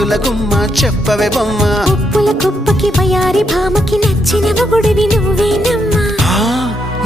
ముద్దుల గుమ్మ చెప్పవే బొమ్మ. ఉప్పుల కుప్పకి బయారి భామకి నచ్చిన మొగుడివి నువ్వేనమ్మా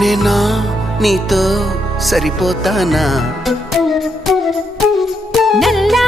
నేనా? నీతో సరిపోతానా? నల్లా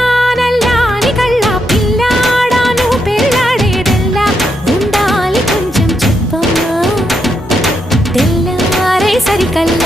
ఉండాలి కొంచెం తెల్లారే సరికల్లా